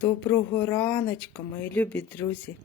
Доброго раночка, мої любі друзі.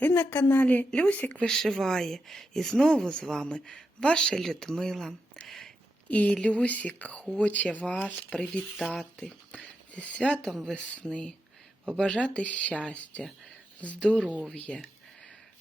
Ви на каналі Люсік Вишиває. І знову з вами ваша Людмила. І Люсік хоче вас привітати зі святом весни, побажати щастя, здоров'я,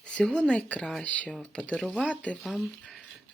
всього найкращого, подарувати вам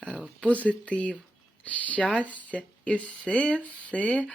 е, позитив, щастя і все, все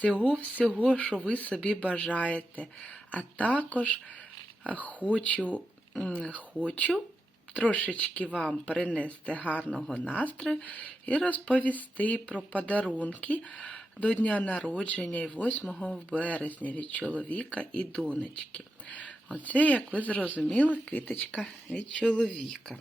всього-всього, що ви собі бажаєте. А також е, хочу, хочу трошечки вам принести гарного настрою і розповісти про подарунки до дня народження і 8 березня від чоловіка і донечки. Оце, як ви зрозуміли, квіточка від чоловіка.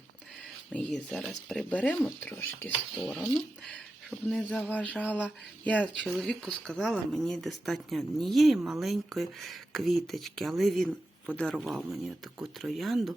Ми її зараз приберемо трошки в сторону щоб не заважала. Я чоловіку сказала, мені достатньо однієї маленької квіточки, але він подарував мені таку троянду,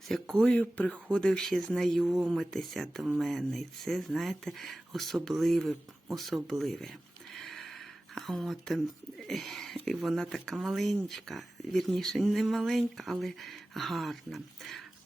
з якою приходив ще знайомитися до мене. І це, знаєте, особливе. особливе. А От, ем, і вона така маленька, вірніше, не маленька, але гарна.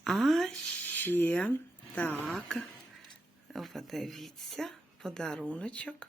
А ще так, подивіться, подаруночок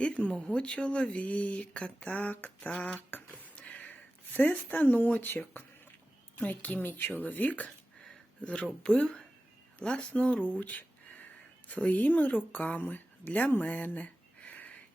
від мого чоловіка. Так, так. Це станочок, який мій чоловік зробив власноруч своїми руками для мене.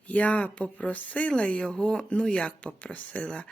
Я попросила його, ну як попросила?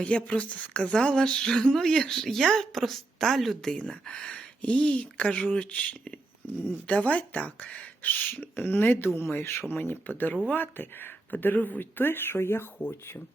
Я просто сказала, що ну, я, ж, я проста людина. І кажу, «Ч- давай так, не думай, що мені подарувати, подаруй те, що я хочу.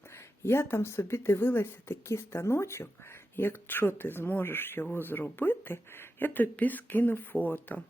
Я там собі дивилася такий станочок, якщо ти зможеш його зробити, я тобі скину фото.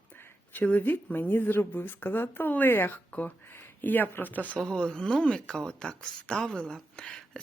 Чоловік мені зробив, сказав, то легко. І я просто свого гномика отак вставила.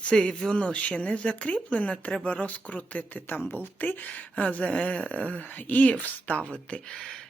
Це воно ще не закріплене, треба розкрутити там болти е, за- е, і вставити.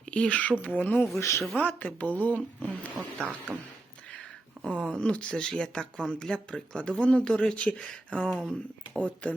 І щоб воно вишивати було отак. О, ну, це ж я так вам для прикладу. Воно, до речі, от е,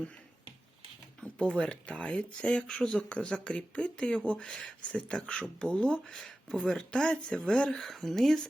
повертається, якщо закріпити його, все так, щоб було, повертається вверх, вниз.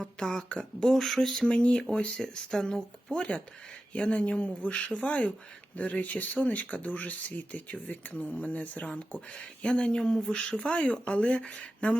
Отак. Бо щось мені ось станок поряд, я на ньому вишиваю. До речі, сонечка дуже світить у вікно у мене зранку. Я на ньому вишиваю, але на,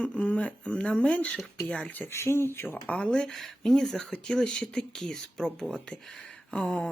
на менших п'яльцях ще нічого. Але мені захотілося ще такі спробувати,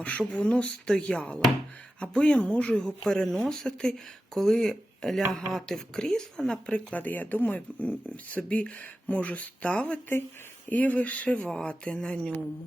щоб воно стояло. Або я можу його переносити, коли лягати в крісло, наприклад, я думаю, собі можу ставити і вишивати на ньому.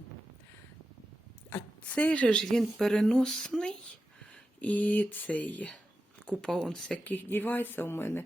А цей же ж він переносний і цей купа он всяких дівайсів у мене.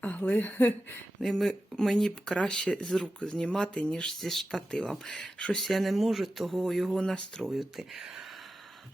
Але ними мені б краще з рук знімати, ніж зі штативом. Щось я не можу того його настроїти.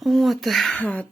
От,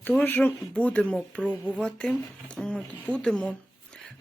тож будемо пробувати, от, будемо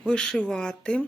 вишивати.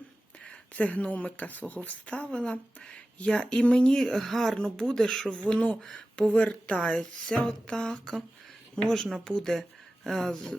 Це гномика свого вставила. Я, і мені гарно буде, що воно повертається отак. Можна буде,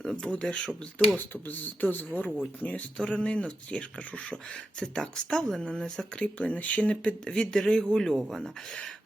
буде щоб доступ до зворотньої сторони. Ну, я ж кажу, що це так вставлено, не закріплено, ще не відрегульовано.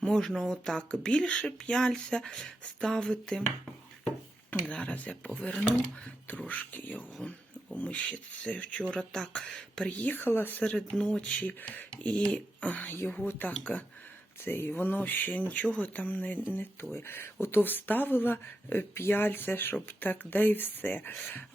Можна отак більше п'яльця ставити. Зараз я поверну трошки його, бо ми ще це вчора так приїхала серед ночі, і його так, а, це, і воно ще нічого там не, не тоє. Ото вставила е, п'яльця, щоб так, да і все.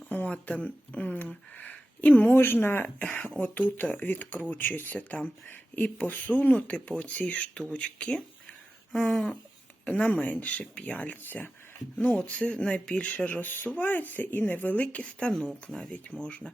От, ем, і можна е, отут відкручується там і посунути по цій штучці на менше п'яльця. Ну, це найбільше розсувається і невеликий станок навіть можна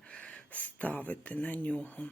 ставити на нього.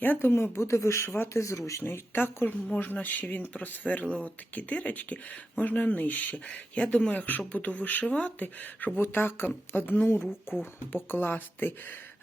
Я думаю, буде вишивати зручно. І також можна ще він просверлив такі дирочки, можна нижче. Я думаю, якщо буду вишивати, щоб отак одну руку покласти,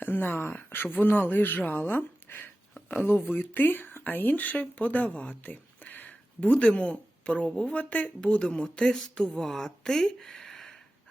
на, щоб вона лежала, ловити, а інше подавати. Будемо пробувати, будемо тестувати.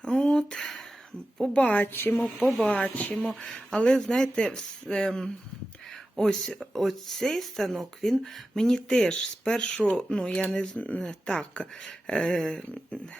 От, побачимо, побачимо. Але знаєте, ем, ось, ось цей станок, він мені теж спершу, ну я не так е,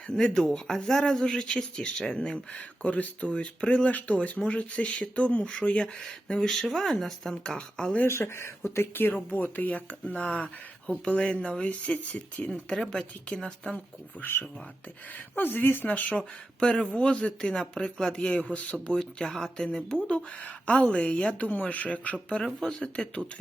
недовго, а зараз уже частіше ним користуюсь, прилаштовуюсь. Може, це ще тому, що я не вишиваю на станках, але ж отакі роботи, як на гобеленовій сітці, ті- треба тільки на станку вишивати. Ну, звісно, що перевозити, наприклад, я його з собою тягати не буду, але я думаю, що якщо перевозити, тут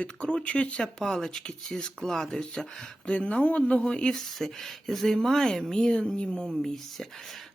відкручуються палички, ці складаються один на одного і все. І займає мінімум місця.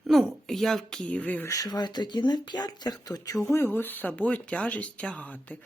Ну, я в Києві вишиваю тоді на п'яльцях, то чого його з собою тяжість тягати.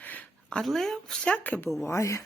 Але всяке буває.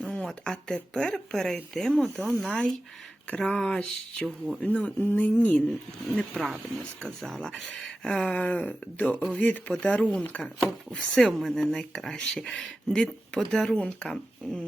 От, а тепер перейдемо до найкращого. Ну, не, ні, неправильно сказала. Е, до, від подарунка. Все в мене найкраще. Від подарунка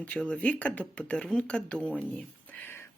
чоловіка до подарунка доні.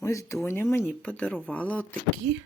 Ось доня мені подарувала отакі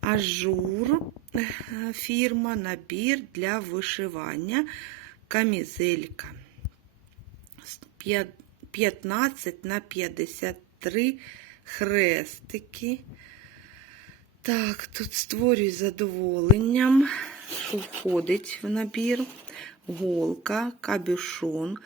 ажур е, фірма, набір для вишивання камізелька. П'я- 15 на 53 хрестики. Так, тут створюю задоволенням, входить в набір. Голка, кабюшон,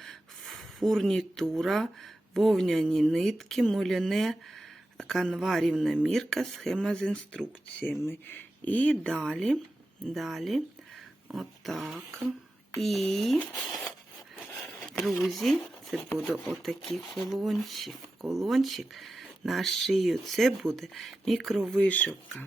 фурнітура, вовняні нитки, муляне канва рівномірка, схема з інструкціями. І далі, далі, отак. І Друзі, це буде отакий колончик. Колончик на шию. Це буде мікровишивка.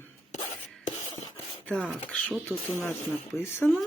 Так, що тут у нас написано?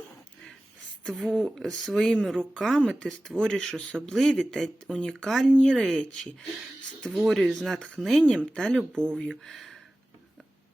Своїми руками ти створюєш особливі та унікальні речі. Створюй з натхненням та любов'ю.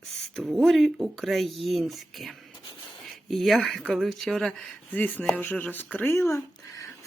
Створюй українське. І я, коли вчора, звісно, я вже розкрила,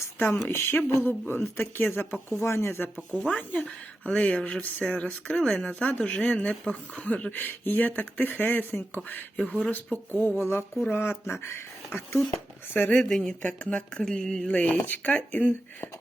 там ще було таке запакування, запакування, але я вже все розкрила і назад вже не пакую. І я так тихесенько його розпаковувала, акуратно. А тут всередині так наклеєчка і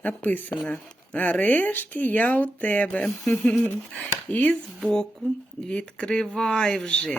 написано. Нарешті я у тебе. І збоку відкривай вже.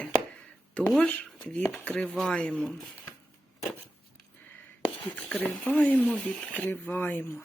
Тож відкриваємо. Відкриваємо, відкриваємо.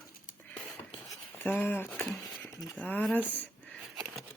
Так, зараз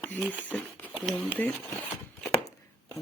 дві секунди. О,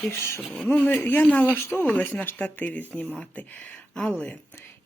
пішло. Ну, я налаштовувалась на штативі знімати, але.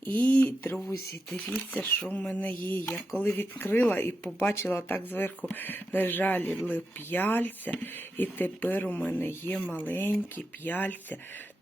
І, друзі, дивіться, що в мене є. Я коли відкрила і побачила, так зверху лежали п'яльця. І тепер у мене є маленькі п'яльця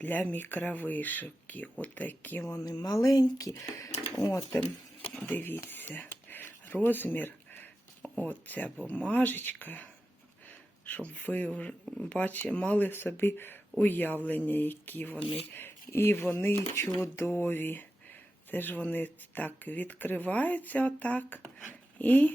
для мікровишивки. Отакі вони маленькі. От, ем, дивіться, розмір. От ця бумажечка, щоб ви бачили, мали собі уявлення, які вони. І вони чудові. Це ж вони так відкриваються отак і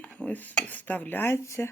вставляються.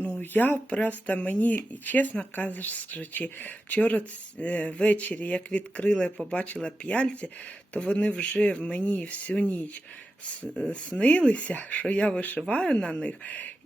Ну, я просто мені, чесно кажучи, вчора е, ввечері, як відкрила і побачила п'яльці, то вони вже мені всю ніч снилися, що я вишиваю на них,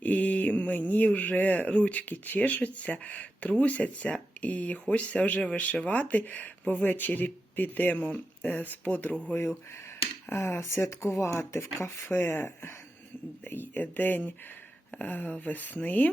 і мені вже ручки чешуться, трусяться, і хочеться вже вишивати, бо ввечері підемо е, з подругою е, святкувати в кафе День весни,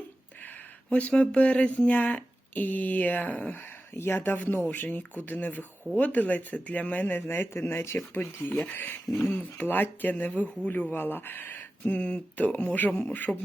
8 березня, і е, я давно вже нікуди не виходила, це для мене, знаєте, наче подія. Плаття не вигулювала. То, може, щоб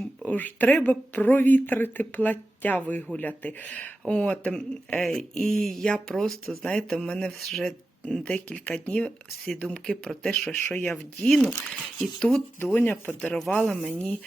треба провітрити плаття вигуляти. От, е, і я просто, знаєте, в мене вже декілька днів всі думки про те, що, що я вдіну. І тут доня подарувала мені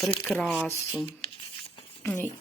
прикрасу.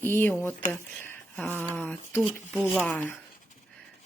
І от а, тут була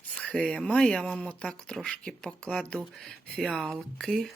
схема, я вам отак трошки покладу фіалки.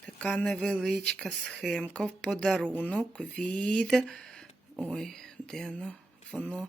Така невеличка схемка в подарунок від. Ой, де воно? Воно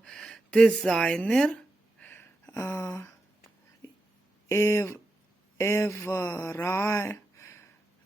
дизайнер а, Ев, Евра,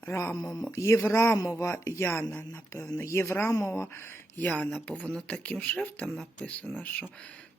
Рамомо, Єврамова Яна, напевно. Єврамова Яна, бо воно таким шрифтом написано, що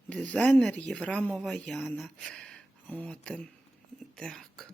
дизайнер Єврамова Яна. От, ем, так.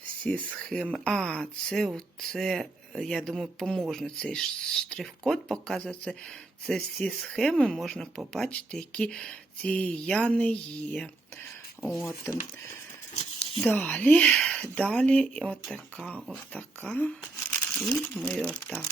Всі схеми. А, це, це я думаю, поможна цей штрих-код показує. Це, всі схеми можна побачити, які цієї Яни є. От. Далі, далі отака, отака. І ми отак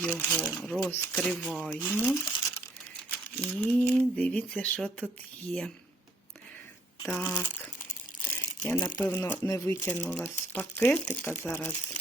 його розкриваємо. І дивіться, що тут є. Так, я, напевно, не витягнула з пакетика. Зараз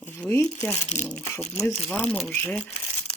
витягну, щоб ми з вами вже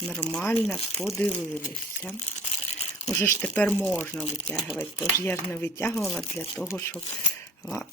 нормально подивилися. Уже ж тепер можна витягувати, тож я ж не витягувала для того, щоб.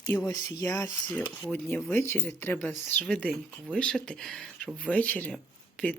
І ось я сьогодні ввечері треба швиденько вишити, щоб ввечері під...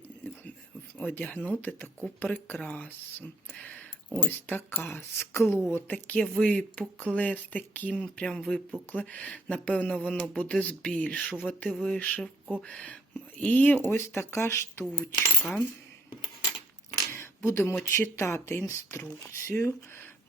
одягнути таку прикрасу. Ось така скло, таке випукле, з таким прям випукле. Напевно, воно буде збільшувати вишивку. І ось така штучка. Будемо читати інструкцію,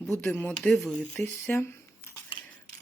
будемо дивитися.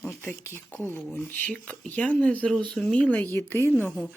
Отакий колончик. Я не зрозуміла єдиного.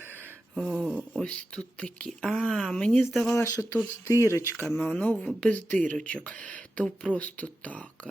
О, ось тут такі. А, мені здавалося, що тут з дирочками, воно без дирочок. То просто так.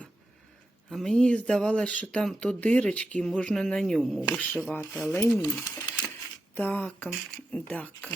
А мені здавалося, що там то дирочки можна на ньому вишивати, але ні. Так, так,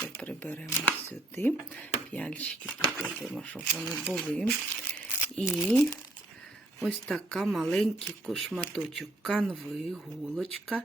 це приберемо сюди. П'яльчики покладемо, щоб вони були. І ось така маленький шматочок канви, голочка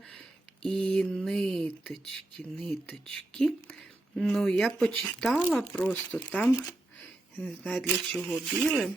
і ниточки, ниточки. Ну, я почитала просто там, не знаю для чого біле.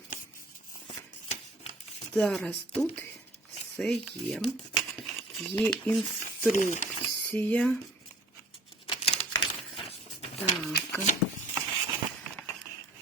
Зараз тут все є. Є інструкція. Так,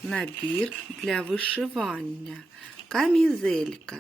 набір для вишивання. Камізелька.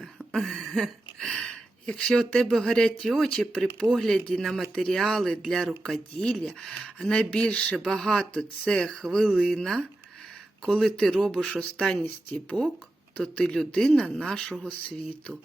Якщо у тебе горять очі при погляді на матеріали для рукоділля, а найбільше багато це хвилина, коли ти робиш останній стібок, то ти людина нашого світу.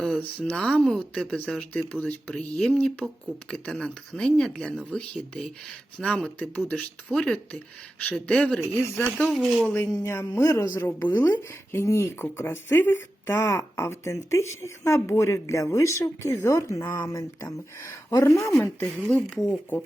Е, З нами у тебе завжди будуть приємні покупки та натхнення для нових ідей. З нами ти будеш створювати шедеври із задоволенням. Ми розробили лінійку красивих та автентичних наборів для вишивки з орнаментами. Орнаменти глибоко,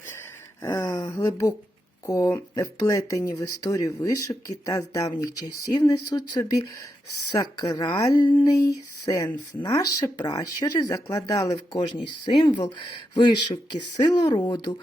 е, глибоко вплетені в історію вишивки та з давніх часів несуть собі сакральний сенс. Наші пращури закладали в кожній символ вишивки силу роду,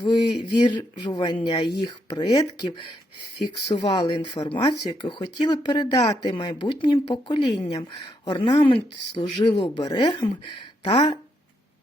вивіржування їх предків, фіксували інформацію, яку хотіли передати майбутнім поколінням. Орнаменти служили оберегами та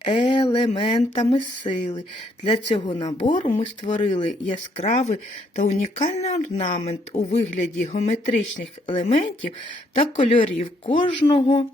елементами сили. Для цього набору ми створили яскравий та унікальний орнамент у вигляді геометричних елементів та кольорів кожного.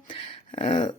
Е,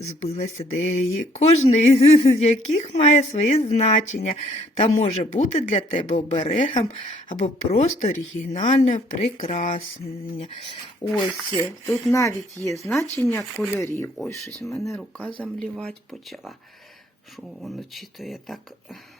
збилася де кожний з яких має своє значення та може бути для тебе оберегом або просто оригінальне прикраснення. Ось тут навіть є значення кольорів. Ось щось в мене рука замлівати почала. Що воно, чи то я так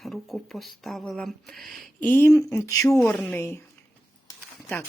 руку поставила. І чорний. Так,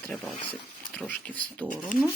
треба оце трошки в сторону.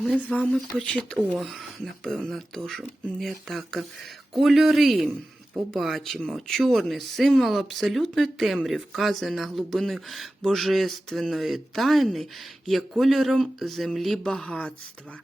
Ми з вами почит... О, напевно, теж не так. Кольори побачимо. Чорний символ абсолютної темрі, вказує на глибину божественної тайни, є кольором землі багатства.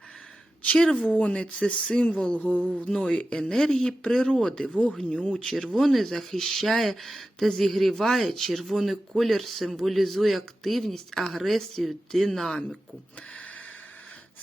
Червоний це символ головної енергії природи, вогню. Червоний захищає та зігріває. Червоний колір символізує активність, агресію, динаміку.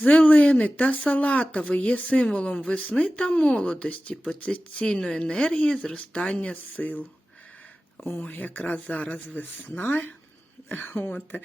Зелений та салатовий є символом весни та молодості, потенційної енергії, зростання сил. О, якраз зараз весна, От.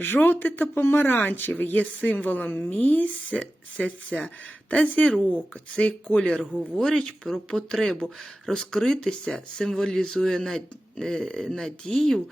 Жовтий та помаранчевий є символом місяця та зірок. Цей колір говорить про потребу розкритися, символізує е, надію,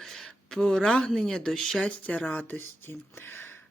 прагнення до щастя, радості.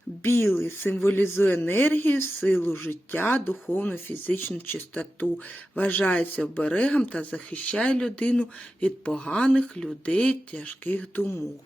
Білий символізує енергію, силу життя, духовну, фізичну чистоту, вважається оберегом та захищає людину від поганих людей, тяжких думок.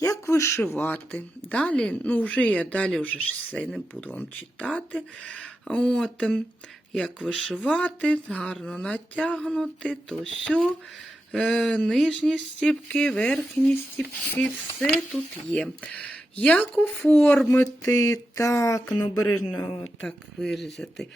Як вишивати? Далі, ну вже я далі вже все не буду вам читати. От, ем, як вишивати, гарно натягнути, то все. Нижні стіпки, верхні стіпки, все тут є. Як оформити? Так, ну обережно так вирізати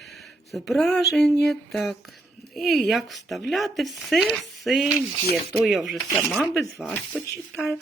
зображення, так. І як вставляти, все все є. То я вже сама без вас почитаю.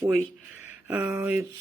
Ой.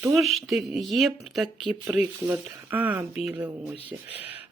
Тож є такий приклад. А, біле ось.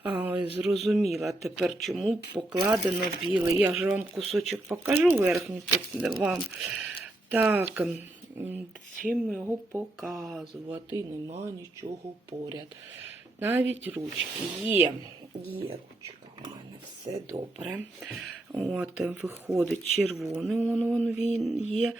А, зрозуміла тепер, чому покладено біле. Я ж вам кусочок покажу верхній вам. Так, чим його показувати? Нема нічого поряд. Навіть ручки є. Є ручка у мене, все добре. От, виходить червоний, вон, вон він є,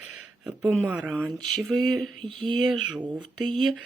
помаранчевий є, жовтий є,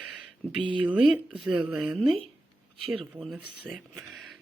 білий, зелений, червоний, все.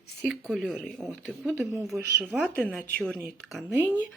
Всі кольори. От, і будемо вишивати на чорній тканині.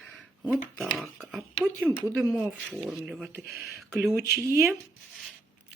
Отак. А потім будемо оформлювати. Ключ є,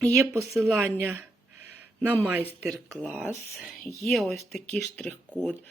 є посилання на майстер-клас. Є ось такий штрих-код.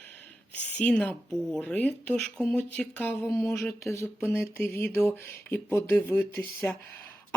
Всі набори. Тож, кому цікаво, можете зупинити відео і подивитися.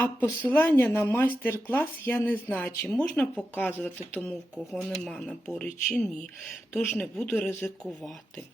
А посилання на майстер-клас я не знаю, чи можна показувати тому, в кого нема набору, чи ні. Тож не буду ризикувати.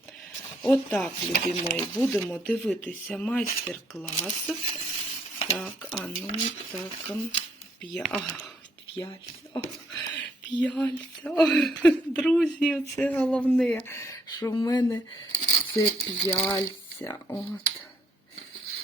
Отак, любі мої, будемо дивитися майстер-клас. Так, а ну так. П'я... П'яльця. П'яльця. Друзі, це головне, що в мене це п'яльця. От.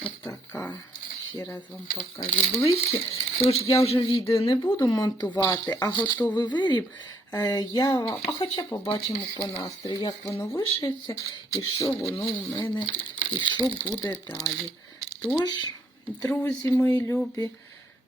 От така. Ще раз вам покажу ближче. Тож я вже відео не буду монтувати, а готовий виріб. е, Я, вам- а хоча побачимо по настрою, як воно вишиється і що воно у мене, і що буде далі. Тож, друзі мої любі,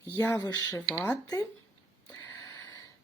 я вишивати.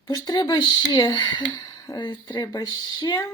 Бо ж треба ще, е, треба ще,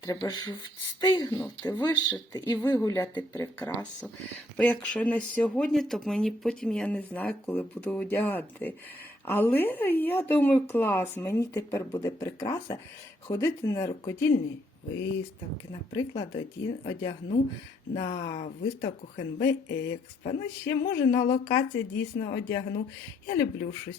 треба ж встигнути, вишити і вигуляти прикрасу. Бо якщо не сьогодні, то мені потім я не знаю, коли буду одягати. Але я думаю, клас, мені тепер буде прикраса ходити на рукодільні виставки. Наприклад, одягну на виставку ХНБ Експо. Ну, ще може на локації дійсно одягну. Я люблю щось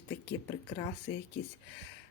таке прикраси, якісь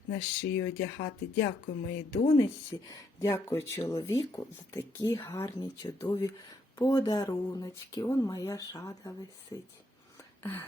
на шию одягати. Дякую моїй донечці, дякую чоловіку за такі гарні, чудові подаруночки. Он моя шада висить.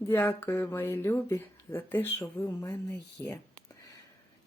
Дякую, мої любі, за те, що ви у мене є.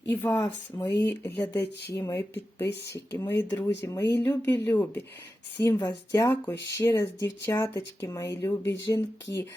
І вас, мої глядачі, мої підписчики, мої друзі, мої любі-любі. Всім вас дякую. Ще раз, дівчаточки, мої любі жінки.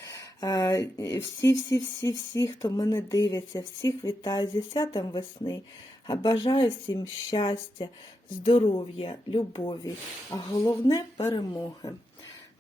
Всі-всі-всі-всі, хто мене дивиться, всіх вітаю зі святом весни. А Бажаю всім щастя, здоров'я, любові, а головне перемоги.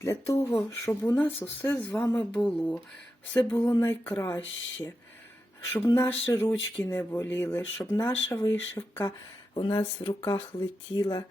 Для того, щоб у нас усе з вами було, все було найкраще щоб наші ручки не боліли, щоб наша вишивка у нас в руках летіла,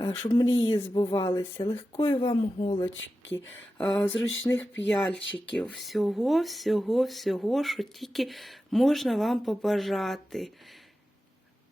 е, щоб мрії збувалися, легкої вам голочки, е, зручних п'яльчиків, всього, всього, всього, що тільки можна вам побажати,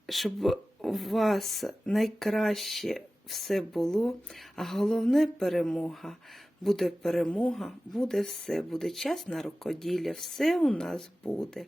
щоб у вас найкраще все було, а головне перемога. Буде перемога, буде все, буде час на рукоділля, все у нас буде.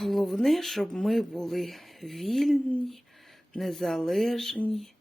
Головне, щоб ми були вільні, незалежні,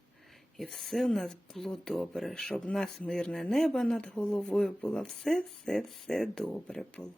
і все у нас було добре, щоб у нас мирне небо над головою було, все, все, все добре було.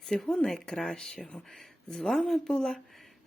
Всього найкращого. З вами була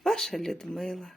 ваша Людмила.